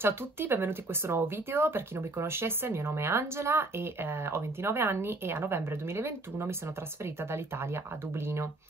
Ciao a tutti, benvenuti in questo nuovo video. Per chi non mi conoscesse, il mio nome è Angela e eh, ho 29 anni e a novembre 2021 mi sono trasferita dall'Italia a Dublino.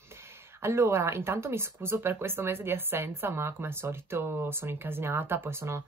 Allora, intanto mi scuso per questo mese di assenza, ma come al solito sono incasinata, poi sono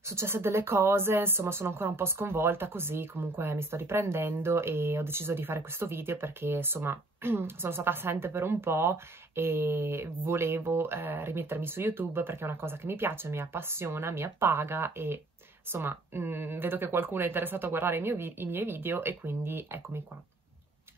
successe delle cose, insomma sono ancora un po' sconvolta così, comunque mi sto riprendendo e ho deciso di fare questo video perché insomma sono stata assente per un po' e volevo eh, rimettermi su YouTube perché è una cosa che mi piace, mi appassiona, mi appaga e insomma mh, mm, vedo che qualcuno è interessato a guardare i, i miei video e quindi eccomi qua.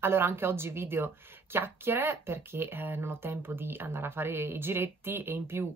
Allora anche oggi video chiacchiere perché eh, non ho tempo di andare a fare i giretti e in più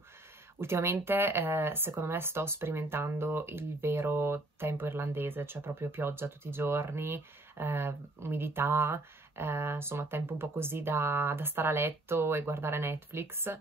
ultimamente eh, secondo me sto sperimentando il vero tempo irlandese, cioè proprio pioggia tutti i giorni, eh, umidità, eh, insomma tempo un po' così da, da, stare a letto e guardare Netflix.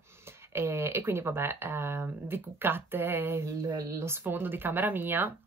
E, e quindi vabbè vi cuccate il, lo sfondo di camera mia.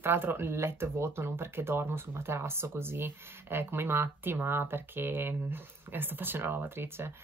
Tra l'altro il letto è vuoto non perché dormo sul materasso così eh, come i matti ma perché eh, sto facendo la lavatrice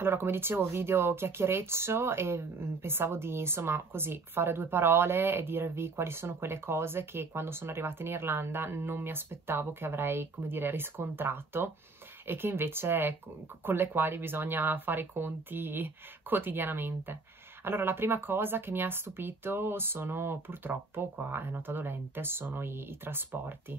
allora, come dicevo, video chiacchiereccio e mm, pensavo di, insomma, così, fare due parole e dirvi quali sono quelle cose che quando sono arrivata in Irlanda non mi aspettavo che avrei, come dire, riscontrato e che invece con le quali bisogna fare i conti quotidianamente. Allora, la prima cosa che mi ha stupito sono, purtroppo, qua è nota dolente, sono i, i trasporti.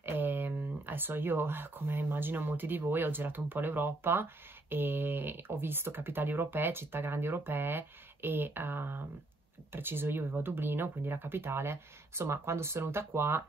E, ehm, adesso io, come immagino molti di voi, ho girato un po' l'Europa e ho visto capitali europee, città grandi europee e uh, preciso io vivo a Dublino, quindi la capitale, insomma quando sono venuta qua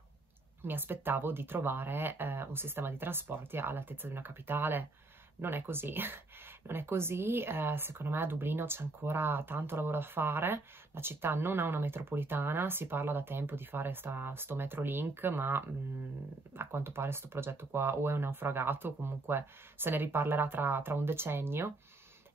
mi aspettavo di trovare eh, un sistema di trasporti all'altezza di una capitale, non è così, non è così, eh, secondo me a Dublino c'è ancora tanto lavoro da fare, la città non ha una metropolitana, si parla da tempo di fare sta, sto Metrolink, ma mh, mm, a quanto pare questo progetto qua o è un naufragato, comunque se ne riparlerà tra, tra un decennio,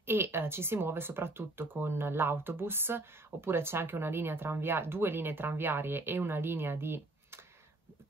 e eh, ci si muove soprattutto con l'autobus, oppure c'è anche una linea tranviaria, due linee tranviarie e una linea di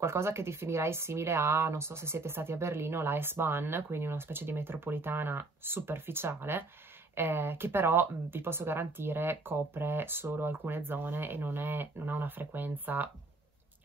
qualcosa che definirei simile a, non so se siete stati a Berlino, la S-Bahn, quindi una specie di metropolitana superficiale, eh, che però vi posso garantire copre solo alcune zone e non, è, non ha una frequenza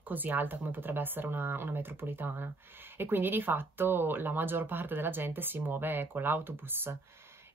così alta come potrebbe essere una, una, metropolitana. E quindi di fatto la maggior parte della gente si muove con l'autobus.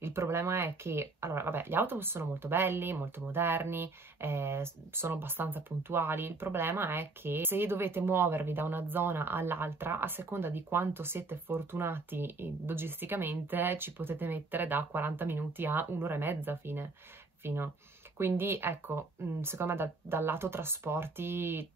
Il problema è che, allora, vabbè, gli autobus sono molto belli, molto moderni, eh, sono abbastanza puntuali. Il problema è che se dovete muovervi da una zona all'altra, a seconda di quanto siete fortunati logisticamente, ci potete mettere da 40 minuti a un'ora e mezza fine, fino. Quindi, ecco, mm, secondo me da, dal lato trasporti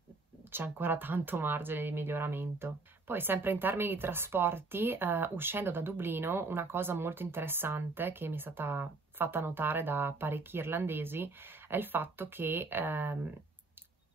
c'è ancora tanto margine di miglioramento. Poi sempre in termini di trasporti, eh, uscendo da Dublino, una cosa molto interessante che mi è stata fatta notare da parecchi irlandesi è il fatto che ehm,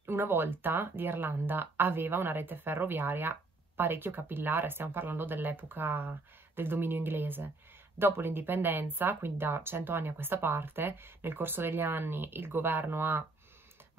una volta l'Irlanda aveva una rete ferroviaria parecchio capillare, stiamo parlando dell'epoca del dominio inglese. Dopo l'indipendenza, quindi da 100 anni a questa parte, nel corso degli anni il governo ha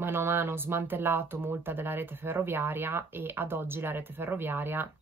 mano a mano smantellato molta della rete ferroviaria e ad oggi la rete ferroviaria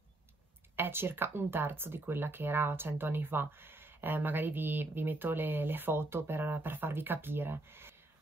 è circa un terzo di quella che era cento anni fa. Eh, magari vi, vi, metto le, le foto per, per, farvi capire.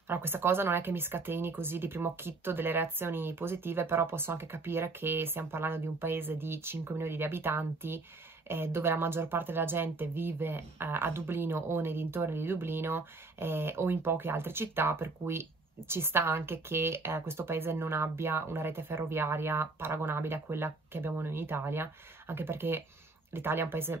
Allora, questa cosa non è che mi scateni così di primo occhietto delle reazioni positive, però posso anche capire che stiamo parlando di un paese di 5 milioni di abitanti, eh, dove la maggior parte della gente vive eh, a Dublino o nei dintorni di Dublino eh, o in poche altre città, per cui ci sta anche che eh, questo paese non abbia una rete ferroviaria paragonabile a quella che abbiamo noi in Italia, anche perché l'Italia è un paese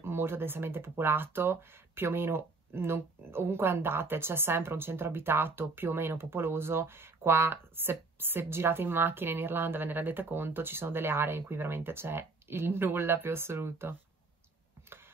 molto densamente popolato, più o meno non, ovunque andate c'è sempre un centro abitato più o meno popoloso, qua se, se girate in macchina in Irlanda ve ne rendete conto, ci sono delle aree in cui veramente c'è il nulla più assoluto.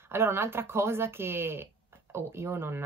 Allora un'altra cosa che oh, io non,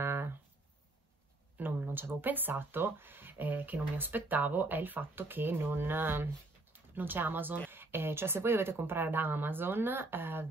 non, non ci avevo pensato eh, che non mi aspettavo è il fatto che non, non c'è Amazon. Eh, cioè se voi dovete comprare da Amazon, eh,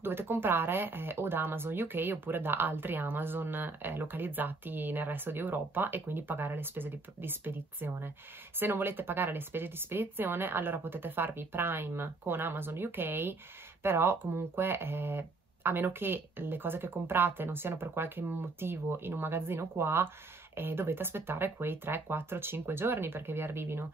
dovete comprare eh, o da Amazon UK oppure da altri Amazon eh, localizzati nel resto di Europa e quindi pagare le spese di, di, spedizione. Se non volete pagare le spese di spedizione, allora potete farvi Prime con Amazon UK, però comunque eh, a meno che le cose che comprate non siano per qualche motivo in un magazzino qua, e dovete aspettare quei 3, 4, 5 giorni perché vi arrivino.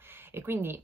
E quindi,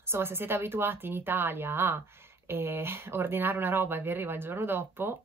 insomma, se siete abituati in Italia a eh, ordinare una roba e vi arriva il giorno dopo,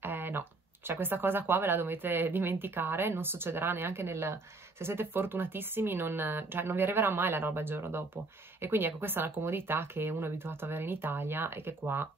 eh, no, cioè questa cosa qua ve la dovete dimenticare, non succederà neanche nel... Se siete fortunatissimi non, cioè, non vi arriverà mai la roba il giorno dopo. E quindi ecco, questa è una comodità che uno è abituato ad avere in Italia e che qua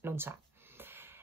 non c'è.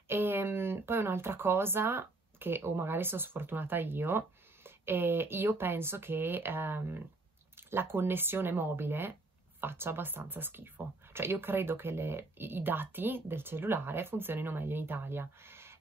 E ehm, poi un'altra cosa, che o magari sono sfortunata io, e io penso che ehm, la connessione mobile faccia abbastanza schifo. Cioè io credo che le, i dati del cellulare funzionino meglio in Italia.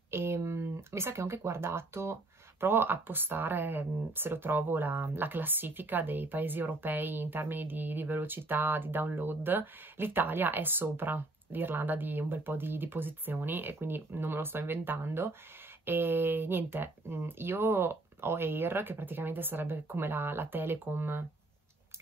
E um, mi sa che ho anche guardato, provo a postare, mm, se lo trovo, la, la classifica dei paesi europei in termini di, di velocità, di download. L'Italia è sopra l'Irlanda di un bel po' di, di posizioni e quindi non me lo sto inventando. E niente, mm, io ho Air, che praticamente sarebbe come la, la Telecom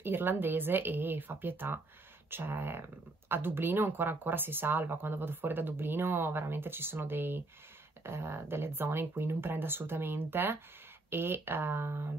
irlandese e fa pietà. Cioè, a Dublino ancora, ancora si salva, quando vado fuori da Dublino veramente ci sono dei, eh, delle zone in cui non prende assolutamente. E eh,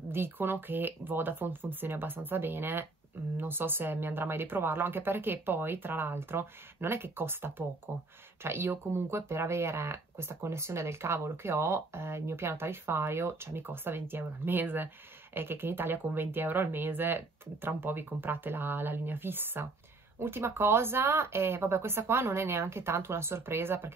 dicono che Vodafone funzioni abbastanza bene, non so se mi andrà mai di provarlo, anche perché poi, tra l'altro, non è che costa poco. Cioè, io comunque per avere questa connessione del cavolo che ho, eh, il mio piano tariffario, cioè, mi costa 20 euro al mese e che, che, in Italia con 20 euro al mese tra un po' vi comprate la, la linea fissa. Ultima cosa, e vabbè questa qua non è neanche tanto una sorpresa perché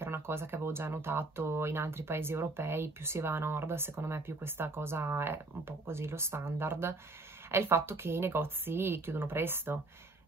era una cosa che avevo già notato in altri paesi europei, più si va a nord, secondo me più questa cosa è un po' così lo standard, è il fatto che i negozi chiudono presto.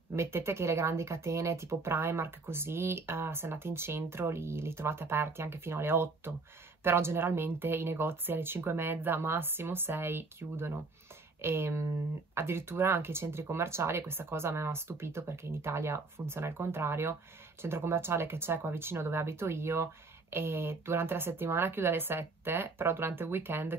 Mettete che le grandi catene tipo Primark così, uh, se andate in centro li, li trovate aperti anche fino alle 8, però generalmente i negozi alle 5 e mezza, massimo 6 chiudono. E um, addirittura anche i centri commerciali, questa cosa a me mi ha stupito perché in Italia funziona il contrario, il centro commerciale che c'è qua vicino dove abito io e durante la settimana chiude alle 7, però durante il weekend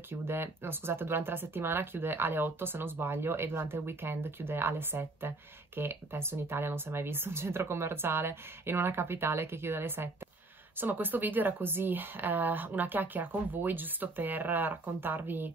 chiude, no scusate, durante la settimana chiude alle 8 se non sbaglio e durante il weekend chiude alle 7, che penso in Italia non si è mai visto un centro commerciale in una capitale che chiude alle 7. Insomma, questo video era così eh, una chiacchiera con voi, giusto per raccontarvi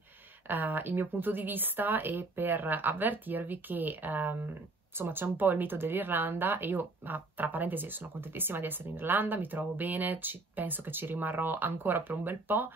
uh, il mio punto di vista e per avvertirvi che um, insomma c'è un po' il mito dell'Irlanda e io tra parentesi sono contentissima di essere in Irlanda, mi trovo bene, ci, penso che ci rimarrò ancora per un bel po',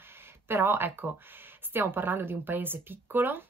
però ecco stiamo parlando di un paese piccolo,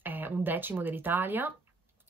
è un decimo dell'Italia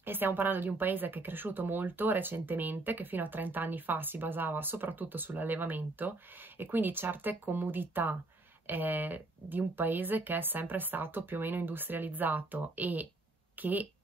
e stiamo parlando di un paese che è cresciuto molto recentemente, che fino a 30 anni fa si basava soprattutto sull'allevamento e quindi certe comodità eh, di un paese che è sempre stato più o meno industrializzato e che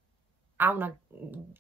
ha una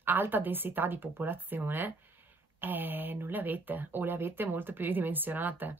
alta densità di popolazione, eh, non le avete o le avete molto più ridimensionate.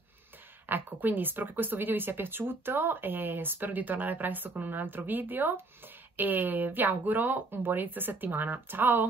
Ecco, quindi spero che questo video vi sia piaciuto e spero di tornare presto con un altro video e vi auguro un buon inizio settimana. Ciao!